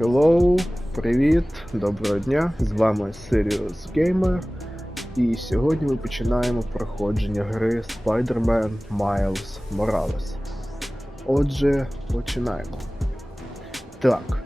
Hello, привіт, доброго дня! З вами Sirius Gamer. І сьогодні ми починаємо проходження гри Spider-Man Miles Morales. Отже, починаємо. Так,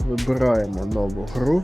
вибираємо нову гру.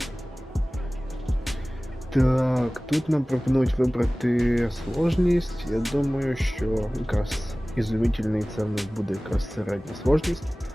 Так, тут нам пропонують вибрати сложність. Я думаю, що якраз ізумітельний це в нас буде якраз середня сложність.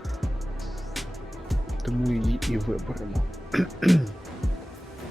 Тому її і виберемо.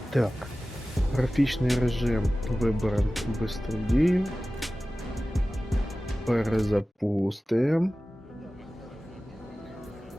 так. Графічний режим виберемо бистродію. Перезапустимо.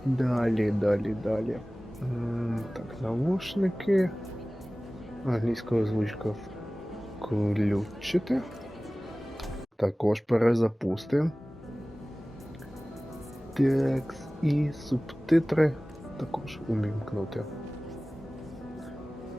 Далі, далі, далі. Так, навушники. Англійська озвучка включити. Також перезапустимо. Текст і субтитри також умімкнути.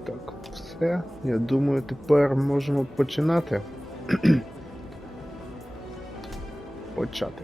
Так, все. Я думаю, тепер можемо починати. Почати.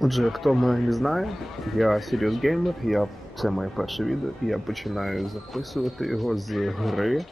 Отже, хто мене не знає, я Serious Gamer, я... це моє перше відео, і я починаю записувати його з гри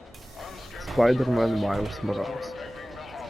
Spider-Man Miles Morales.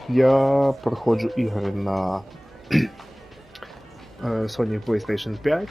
Я проходжу ігри на Sony PlayStation 5.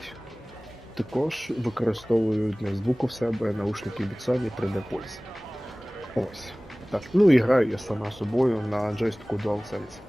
Також використовую для звуку в себе наушники від Sony 3D Pulse. Ось. Так, ну і граю я сама собою на джойстику DualSense.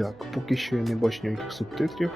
Так, поки що я не бачу ніяких субтитрів.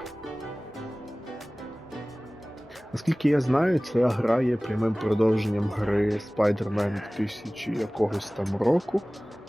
Наскільки я знаю, ця гра є прямим продовженням гри Spider-Man 2000 якогось там року.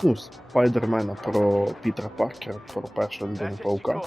Ну, Спайдермена про Пітера Паркера, про першого людину паука.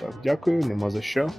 Так, дякую, нема за що.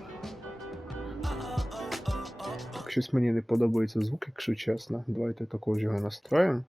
Так, щось мені не подобається звук, якщо чесно. Давайте також його настроїмо.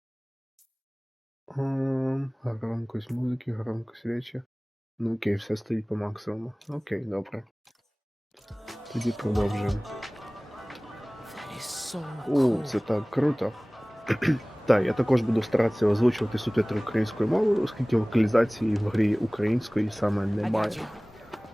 Ем, Громкость музики, громкость речі. Ну окей, все стоїть по максимуму. Окей, добре. Тоді продовжуємо. О, це так круто. так, я також буду старатися озвучувати субтитри українською мовою, оскільки локалізації в грі української саме немає.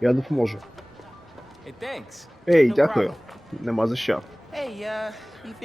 Я допоможу. Ей, дякую. Нема за що. Uh,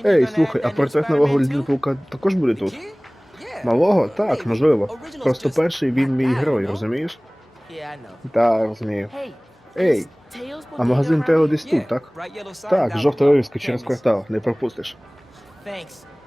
Ей, слухай, а портрет нового Spider-Man людини too? паука також буде тут? Малого? Так, можливо. Просто перший він мій герой, розумієш? Так, розумію. Hey, Ей, а магазин Тео десь тут, так? Так, жовта вивіска через квартал, не пропустиш.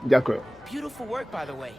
Дякую.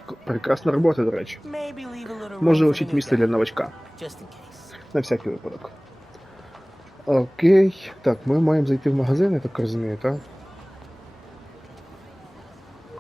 К- Прекрасна робота, до речі. Може лишіть місце для новачка. На всякий випадок. Окей. Так, ми маємо зайти в магазин, я так розумію, так?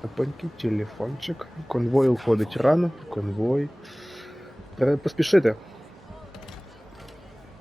Опаньки, телефончик. Конвой уходить рано. Конвой. Треба поспішити.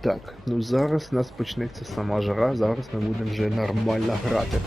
Так, ну зараз у нас почнеться сама жара, зараз ми будемо вже нормально грати.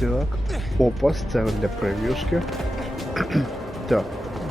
Так. Опа, сцена для прев'юшки. так,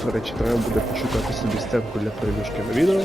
до речі, треба буде пошукати собі сценку для прев'юшки на відео.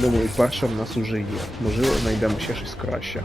Думаю, перша в нас уже є. Можливо, знайдемо ще щось краще.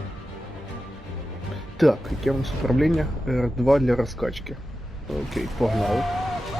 Так, яке у нас управління? R2 для розкачки. Окей, погнали.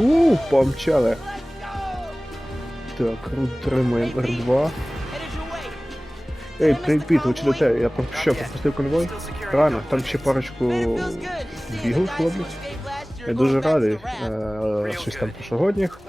У, помчали. Так, утримуємо R2. Headed your way. Ей, привіт, ви чи до тебе? Я про що, пропустив конвой? Рано, там ще парочку Nice хлопець. Я дуже радий. Е, щось там прошлогодніх.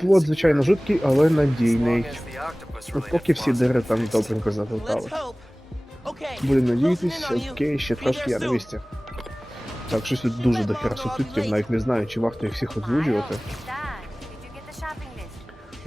Плод, звичайно, жуткий, але надійний. Ну, поки всі дири там добренько заглотали. Будемо надіятись, окей, ще трошки я на місці. Так, щось тут дуже дохера субтитрів, навіть не знаю, чи варто їх всіх озвучувати.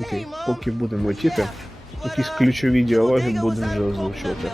Окей, поки будемо летіти, якісь ключові діалоги будемо вже озвучувати.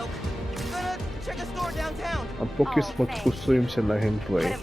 А поки сфокусуємося на геймплеї.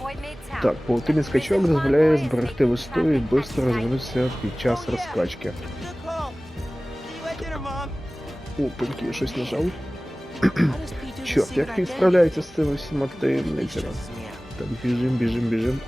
Так, паутинний скачок дозволяє зберегти висоту і швидко розвинутися під час розкачки. Mom. Опаньки, я щось нажав. Чорт, як він справляється з цими всіма таємницями? Так, біжим, біжим, біжим.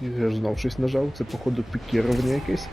Я знов щось нажав, це походу пікірування якесь.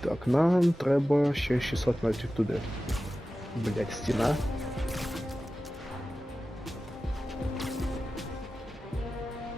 Так, нам треба ще 600 метрів туди. Блять, стіна.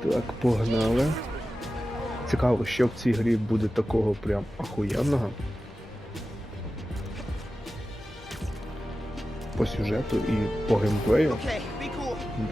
Так, погнали. Цікаво, що в цій грі буде такого прям ахуєнного. По сюжету і по геймплею. Okay.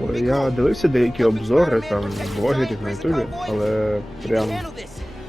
Бо я дивився деякі обзори там блогерів на ютубі, але прям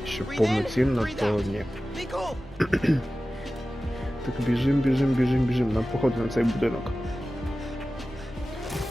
щоб повноцінно, то ні. Так біжим, біжим, біжим, біжим. Нам походу на цей будинок.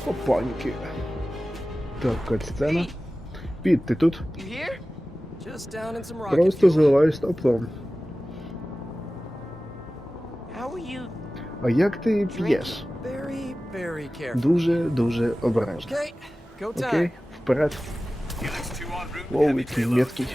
Опаньки. Так, катсцена. Піт, ти тут? Просто fuel. заливаю стоплом. How are you? А як ти п'єш? Дуже-дуже обережно. Okay. Окей, вперед. Воу, який меткий.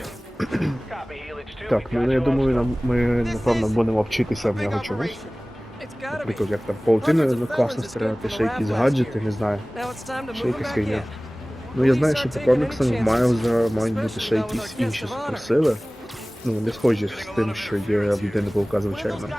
Так, ну я думаю, нам ми напевно будемо вчитися в нього be. Наприклад, як там паутиною класно стріляти, ще якісь гаджети, не знаю. Ще якась back Ну я знаю, що по коміксам в Майлза мають бути ще якісь інші суперсили. Ну, не схожі з тим, що є в людини паука, звичайно.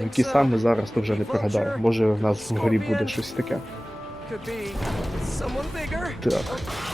Які саме зараз то вже не пригадав. Може в нас в грі буде щось таке. Так,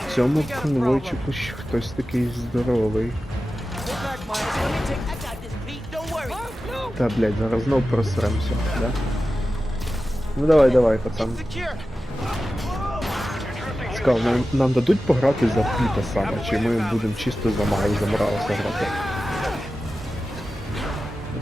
в цьому конвойчику хтось такий здоровий. Та блять, зараз знов просремся, да? Ну давай, давай, пацан. Цікаво, нам, нам дадуть пограти за Піта саме, чи ми будемо чисто за Майлза Моралеса грати.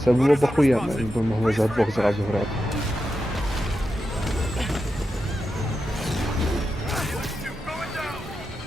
Це було б охуєнно, якби могли за двох зразу грати.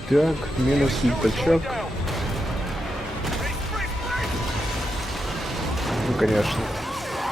Так, мінус літачок. Ну, конечно.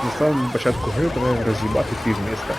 На самому початку гри треба роз'їбати півміста.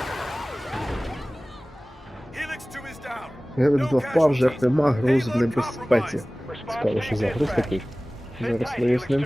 Я ледве впав, жертва груз в небезпеці. Цікаво, що за груз такий. Зараз виясним.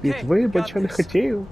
Піт, вибач, я не хотів.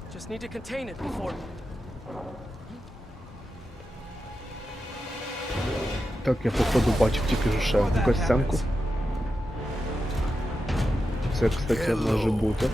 Так, я походу бачив тільки що ще одну касценку. Це, кстати, може бути.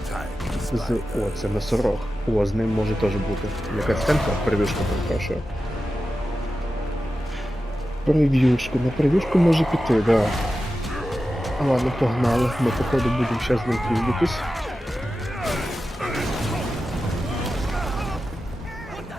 З... О, це носорог. О, з ним може теж бути. Не касценка, а прев'юшка, перепрошую. Прев'юшку, на прев'юшку може піти, да. А ладно, погнали. Ми походу будемо ще з ним піздитись.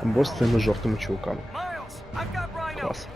Або з цими жовтими Rhino. Клас.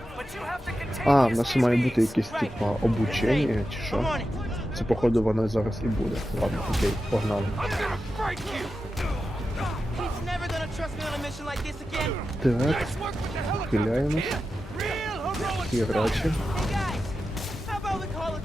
А, в нас має бути якесь типа обучення чи що. Це походу воно зараз і буде. Ладно, окей, погнали. Pete's never gonna trust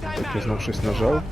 Так, я знов щось нажав.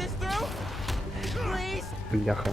Бляха.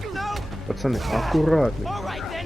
Пацани, then.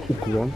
Уклон.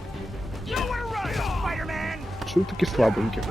Ви такі слабенькі?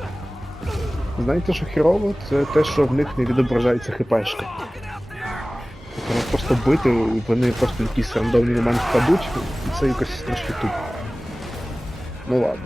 Знаєте, що херово? Це те, що в них не відображається хпшка. Треба просто бити, вони просто в якийсь рандомний момент впадуть, і це якось трошки тупо. Ну ладно.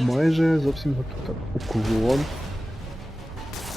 Майже зовсім готово. Так, уклон.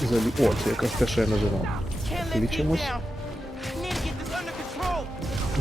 Залі... О, це якраз те, що я нажимав. Can't Лічимось.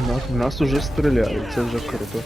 нас, нас уже стріляють, це вже круто.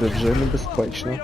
Це вже небезпечно.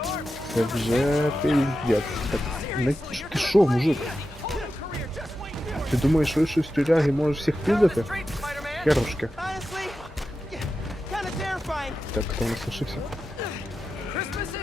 Це вже пиздец. Так, не... Ти що, мужик? Ти думаєш, що щось тюряги можеш всіх піздати? Херушки. Так, хто у нас лишився?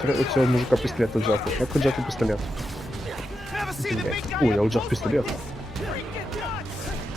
Треба цього мужика пістолет отжати. Як отжати пістолет? Ой, я up отжав close пістолет. like this.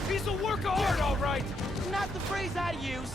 He's a work of art, all right. Not the phrase I'd use.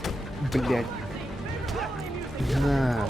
Блять. На.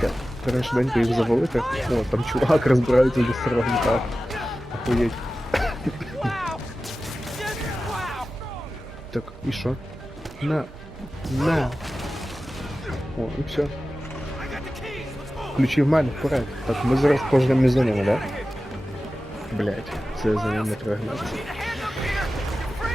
Так, треба швиденько їх завалити. О, там чувак розбирається до сировника. Охуєть. Wow. Just wow. Так, і що? На. На. О, і все. Ключі в мене, вперед. Так, ми зараз пожнемо за ними, да? Блять, це за ними треба гнатися.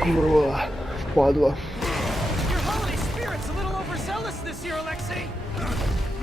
Курва, впадла.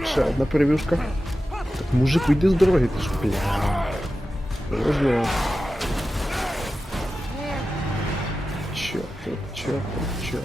Ще одна перевюшка. Так, мужик, вийди з дороги, ти ж, бля. Повезло. Чорт, чорт, чорт.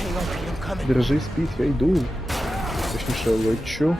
Hang on, Pete, I'm coming. Держи спід, я йду. Точніше, лечу.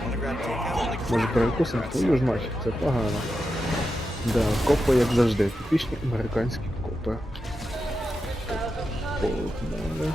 Може перекусимо твою ж мать, це погано. Да, копи як завжди, типічні американські копи. Погнали.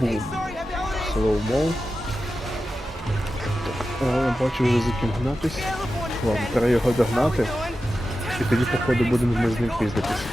Бум. Sorry, happy. Слоумо. О, я бачу вже за ким гнатись. Ладно, треба його догнати. І тоді, походу, будемо ми з ним піздитись.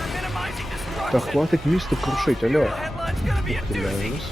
Та хватить місто крушить, алло. Ухиляємось.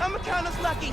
Of lucky.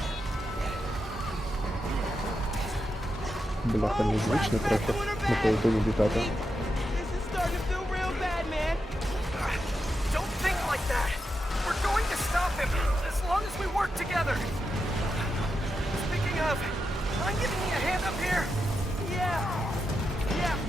Бляха, незвично трохи на полотоні літати.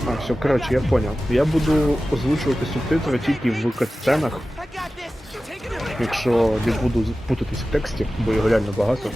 А, все, коротше, я поняв. Я буду озвучувати субтитри тільки в катсценах, якщо не буду путатись в тексті, бо його реально багато.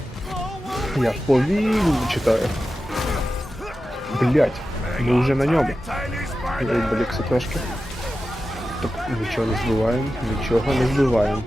Я повільно читаю. Блять, ми вже на ньому. Відволікся трошки. Так, нічого не збиваємо, нічого не збиваємо.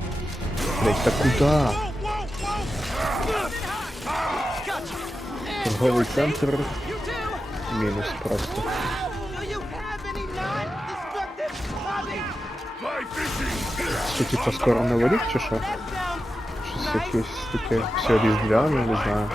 Блять, та куда? Торговий центр. Мінус просто. Що типа скоро новий рік чи що? Щось якесь таке все різдвяне, не знаю.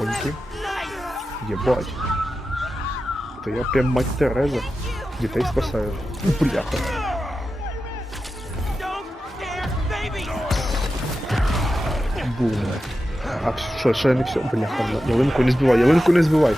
Nice. Єбать. Та я прям мать Тереза. Дітей спасаю. Бляха. Scare baby. Бум. А що, ще не все? Бляха, ялинку не збивай, ялинку не збивай.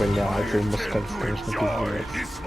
Бля, цей москаль, конечно, пиздец.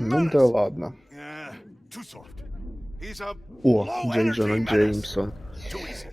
Ну да ладно. О, low Джей energy Джона menace. Джеймсон.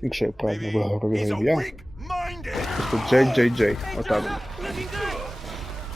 Якщо я правильно виговорив ім'я. weak-minded Джей Джей Джей. Отак.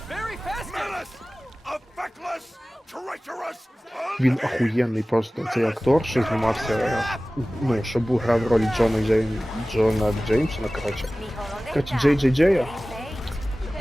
Very fast. menace. Treacherous, Він охуєнний просто. Цей актор, що знімався, е, ну, що був грав роль Джона Джейм... Джона Джеймсона, коротше. Mijo, Коротше. Джей Джей Джея.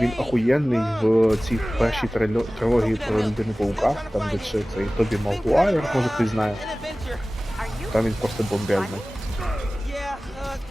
Він охуєнний в цій першій трило- трилогії про людину паука, там де ще цей Тобі Магуайр, може хтось знає. An adventure. Are you? Там він просто бомбезний. Uh,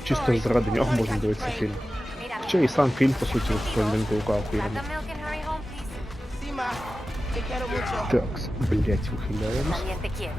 Чисто заради нього можна дивитися фільм. Ще і сам фільм, по суті, про людину паука охуєнний. Так, блять, quiero.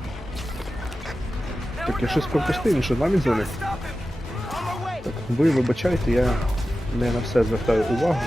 Так я щось пропустив, він що дзвонив? On. Так, ви вибачайте, я не на все звертаю увагу,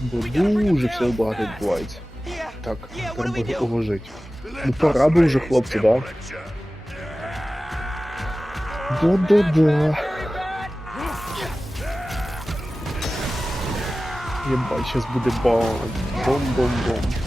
бо дуже все багато відбувається. Так, треба уважити. Ну пора би вже, хлопці, да? Да-да-да. Єбать, щас буде бом. Бом-бом-бом.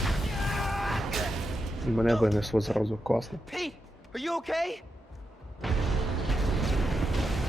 І мене винесло зразу класно. Okay?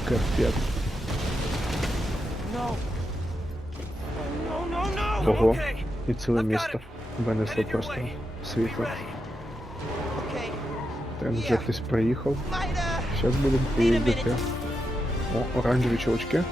Капець. No. No, no, no. Ого. Okay. І ціле місто винесло просто світло. Okay. Там вже хтось приїхав. Зараз будемо поїздити. О, оранжеві чувачки.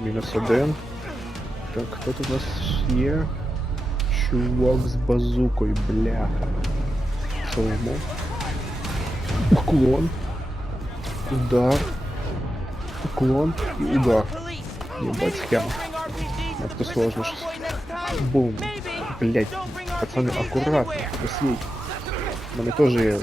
Мінус один. Так, хто тут у нас є? Чувак з базукою, бляха. Шоумо. Уклон. Удар. Уклон і удар. police. Ебать схема. Bring RPGs Это to сложно Christmas щас. Convoy next time. Бум. Maybe. Блять, Don't bring пацани, RPGs акуратно, anywhere. посвіть. У мене теж є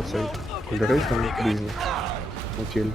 оцей кольори там різні. На тілі.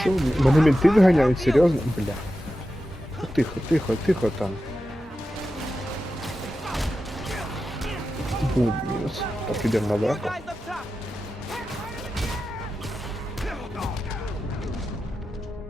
Що, мене мінти виганяють, серйозно? Бля. Тихо, тихо, тихо там. Бум, мінус. Так, ідемо наверх.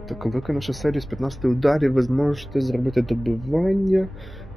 Так, виконавши серію з 15 ударів, ви зможете зробити добивання,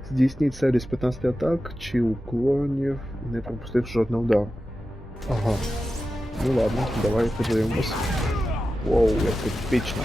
здійсніть серію з 15 атак чи уклонів, не пропустивши жодного удару. Ага. Ну ладно, давай подивимось. Воу, як епічно.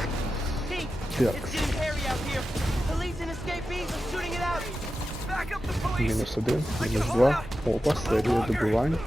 Мінус один, мінус два. Опа, серія добивань.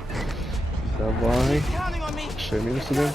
Давай. Ще мінус один.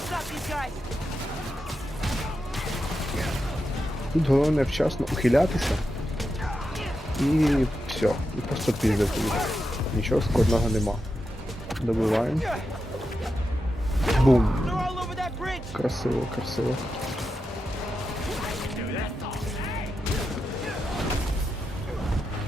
Тут головне вчасно ухилятися. І все. І просто піздити. Нічого складного нема. Добиваємо. Бум. Красиво, красиво.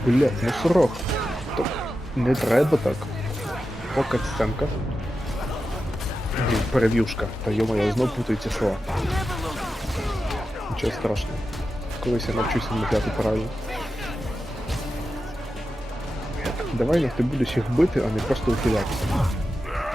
Блять, носорог. Так, не треба так. Пока сценка. Блін, перев'юшка. Та йома, я знов путаю ці слова. Нічого страшного. Колись я навчуся вмикати правильно. Давай ну, ти будеш їх бити, а не просто ухилятися.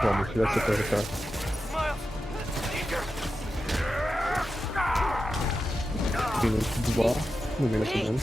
Ладно, ухилятися теж. Мінус два. Ну, мінус один.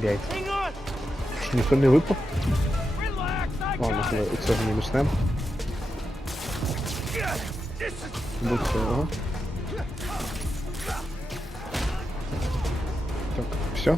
Блять. Що ніхто не випав? Ладно, got давай оцього мінуснем. До цього. Так, все.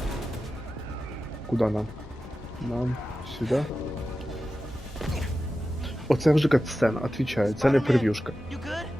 Куда нам? Нам сюди. Оце вже катсцена, отвічаю, це не прев'юшка.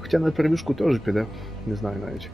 Хоча на прев'юшку теж піде. Не знаю навіть.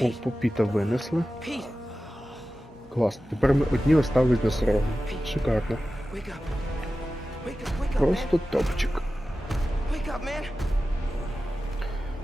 О, попіта винесли. Клас. Тепер ми одні остались на сорогу. Шикарно. Просто топчик.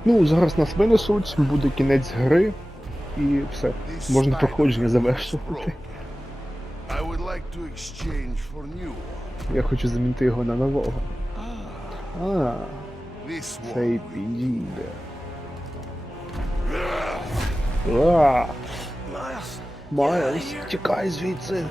Ну, зараз нас винесуть, буде кінець гри. І все. Можна проходження завершувати. Я хочу замінити його на нового. А, цей підійде. Майлз, тікай звідси.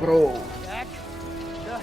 Бро,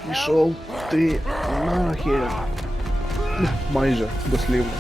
пішов ти нахер. Майже дослівно.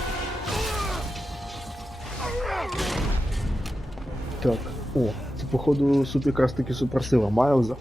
Так, о, це походу суп якраз таки суперсила Майлза.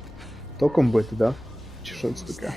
Током бити, да? Чи що це таке?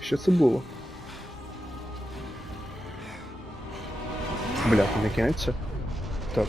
Що це було? Бля, не кінеться? Так.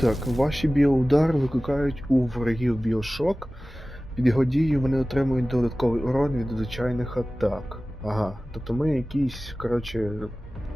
Так, ваші біоудари викликають у ворогів біошок. Під його дією вони отримують додатковий урон від звичайних атак. Ага, тобто ми якісь, коротше,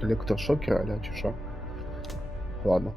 електрошокери, аля чи що. Ладно.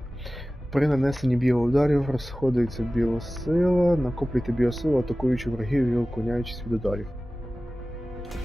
При нанесенні біоударів розходується біосила, накоплюйте біосилу, атакуючи ворогів і уклоняючись від ударів.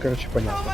Коротше, понятно.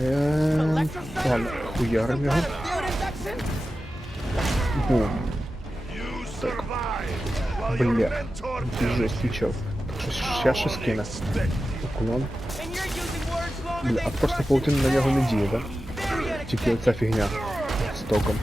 Ем, Ладно, хуярим його. Бум. Your Бля. жесть включав. Так що ще щось. Уклон. Бля, а просто паутина на нього не діє, да? Тільки оця фігня з током.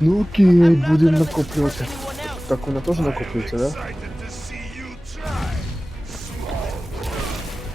Ну окей, будемо накоплювати. Так вона теж накоплюється, да?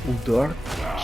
Удар,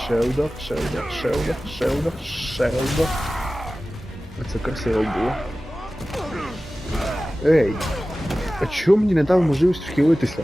ще удар, ще удар, ще удар, ще удар, ще удар. Це красиво було. Ей! А чому мені не дав можливість вхилитися?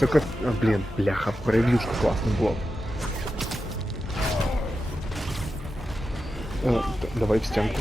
Це как... А, блін, бляха, прев'юшка класно було. О, д- давай в стінку.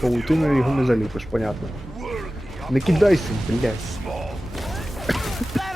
Паутиною його не заліпиш, понятно. Не кидайся, блядь.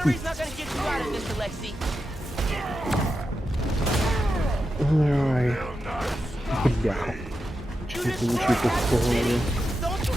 Battery's not gonna get you. Ай. Бляха. Чуть не получил по голове. Don't you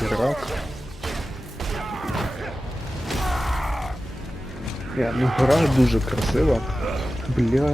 dare. Рак. Я, ну гра дуже красива. Бля,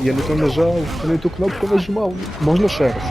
я не то нажав, не ту кнопку нажимав. Можна ще раз?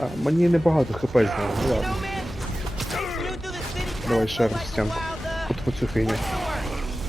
А, мені небагато хп зняло, ну ладно. Давай ще раз стянку. От по цю фігню.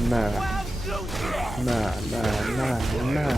На, Wild goose. на, на, на, на.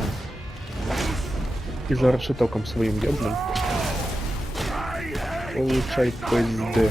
І зараз ще током своїм йобнем. Получай пизди.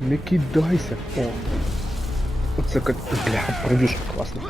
Не кидайся. О. Оце как. Бля, пройдушка класно.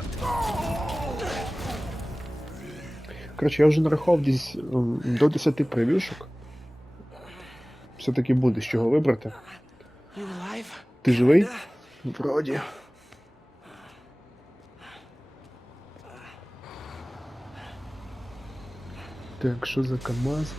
Коротше, я вже нарахував десь ем, до 10 прев'юшок. Все-таки буде з чого вибрати. Ти живий? Вроді. Так, що за КАМАЗ?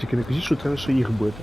Тільки не кажіть, що треба ще їх бити.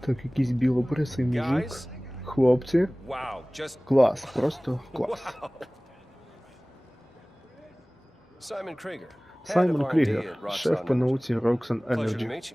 Так, якийсь білобрисий мужик. Хлопці. Клас, просто клас. Simon Krieger. head Саймон Крігер, шеф по науці Roxxon Energy.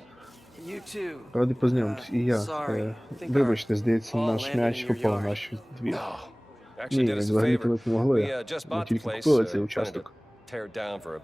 Радий познайомитись. І я. Е, Вибачте, здається, наш м'яч попав наші. Actually, Ні, a взагалі uh, Ми bought the тільки купили uh, цей участок.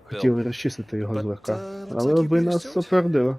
Хотіли розчистити його злегка. uh, Але ви нас опередили.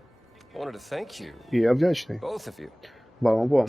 І я вдячний. Вам обом.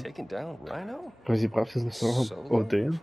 Розібрався з носорогом один.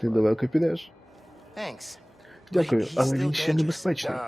Ти далеко підеш. Thanks. Дякую, але він ще небезпечний.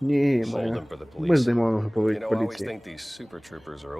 Ні, ми, ми здаємо його поліції.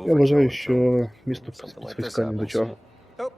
Я вважаю, що місто ні до чого. Oh.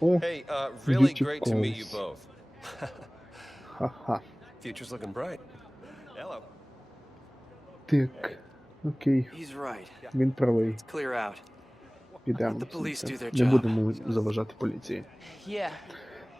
Oh, uh, you calls. both. Ха-ха. Так. Окей, він правий. Підемо. Не будемо заважати поліції.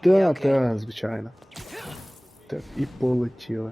Так, так, звичайно. Так, і полетіли.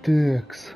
Такс.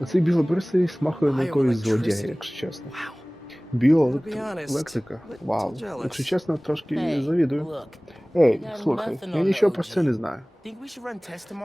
Оцей білобрисий смахує на якогось злодія, якщо чесно. Be Біолектика. honest, Вау. Якщо чесно, трошки завідую. Ей, слухай, я нічого про це не знаю.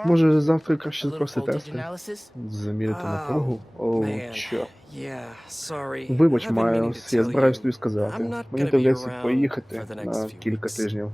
Може завтра краще little тести? Ah, напругу? О, Man. чорт. Yeah, sorry. Вибач, Майлз, я збираюсь тобі сказати. Мені доведеться поїхати for the next на кілька тижнів.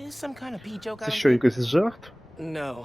Some kind of pee joke Це що, якийсь жарт? No.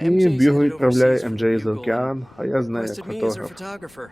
Uh, Ні, headed відправляє overseas за океан, а я знаю як фотограф. photographer.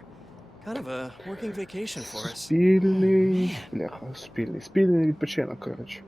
Kind of a working vacation for us. Спільний. Бляха, спільний. Спільний відпочинок, коротше.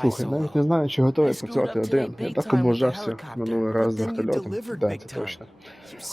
Слухай, навіть не знаю, чи готовий працювати один. Я так облажався минулий раз з вертольотом. Да, це точно.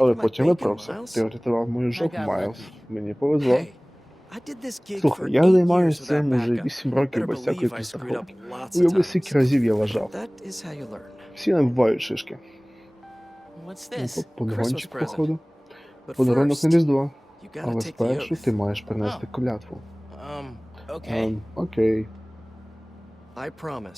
Але потім виправся. Ти врятував мою жопу, Майлз. Мені повезло. Слухай, я займаюся цим уже backup. 8 років без всякої підстраховки. Уяви, скільки разів я вважав. Всі набувають шишки. What's Ну, this? по- Подгончик, Christmas present. походу. Подарунок на Різдво. Але спершу ти маєш принести клятву. Um, okay. Ем, Окей.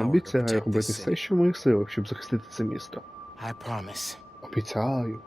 Обіцяю робити все, що в моїх силах, щоб захистити це місто. I promise. Обіцяю.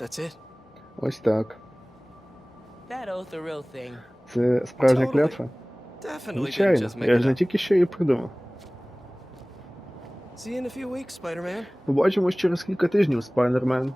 That's it. Ось так. That oath a real thing. Це справжня Totally. клятва? Definitely Звичайно. Я ж не тільки що її придумав. See you in a few weeks, Spider-Man. Побачимось через кілька тижнів, Спайдермен.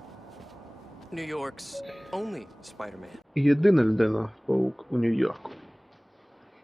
New York's only Spider-Man. І єдина людина паук у Нью-Йорку.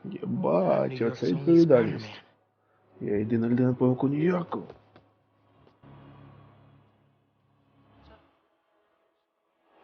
Єбать, New York's оце only відповідальність. Spider-Man. Я єдина людина паук у Нью-Йорку.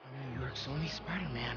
I'm New York's only Spider-Man.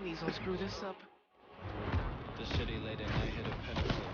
Please don't screw this up. The city late at night hit a pinnacle.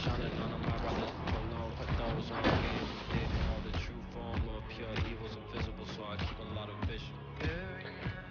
Shining none of my brothers below. Put those on game. Did all the true form of pure evil's invisible, so I keep a lot of vision.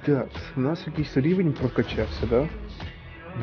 Так, у нас якийсь рівень прокачався, да?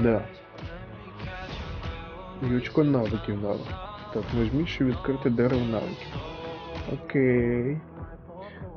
Да. І очко навиків дали. Так, нажміть, щоб відкрити дерево навиків. Окей.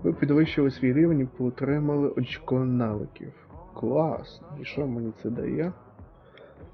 Ви підвищили свій рівень і отримали очко навиків. Клас. І що мені це дає?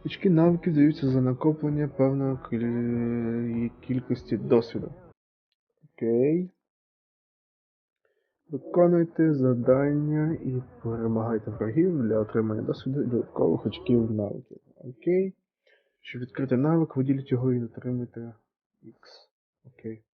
Очки навиків даються за накоплення певної кількості досвіду. Окей. Виконуйте завдання і перемагайте врагів для отримання досвіду і додаткових очків навиків. Окей. Щоб відкрити навик, виділіть його і отримайте X. Окей.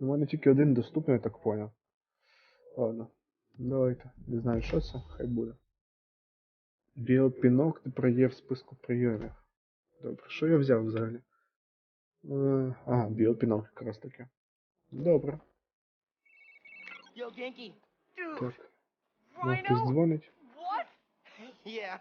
У мене тільки один доступний, я так поняв. Ладно. Давайте. Не знаю, що це, хай буде. Біопінок тепер є в списку прийомів. Добре, що я взяв взагалі? Е, Ага, біопінок якраз таки. Добре. Yo, Genki. Так. Ну, хтось дзвонить. What? yeah.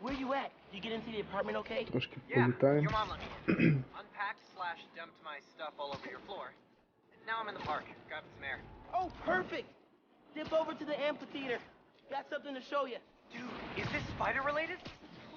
Where you at? You get into the apartment okay? Трошки Yeah, політаємо. your mom let me. Unpacked slash dumped my stuff all over your floor. Now I'm in the park, grabbing some air. Oh, perfect. Dip over to the amphitheater. Got something to show you. Dude, is this spider related?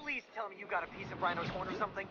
Please tell me you got a piece of Rhino's horn or something.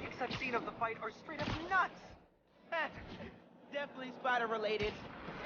pics I've seen of the fight are straight up nuts. definitely spider related.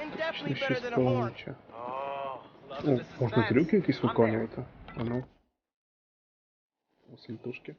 And definitely better than a horn. Oh, О, можна трюки якісь виконувати. А ну. Осельтушки.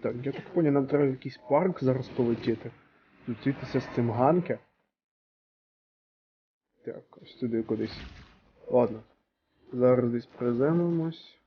Так, я так поняв, нам треба в якийсь парк зараз полетіти. Зустрітися з цим ганке. Так, ось туди кудись. Ладно. Зараз десь приземимось.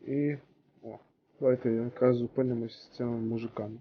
І. О, давайте якраз зупинимось з цими мужиками.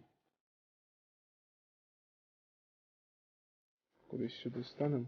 Кудись сюди станемо.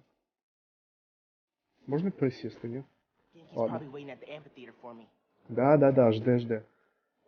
Можна присісти, ні? Ладно. Да, да, да, жде, жде.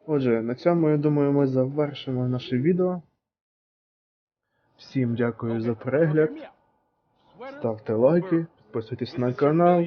Отже, на цьому, я думаю, ми завершимо наше відео. Всім дякую за перегляд. Ставте лайки, підписуйтесь на канал,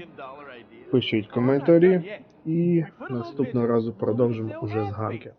пишіть коментарі і наступного разу продовжимо уже з ганки.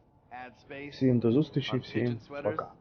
Всім до зустрічі, всім пока.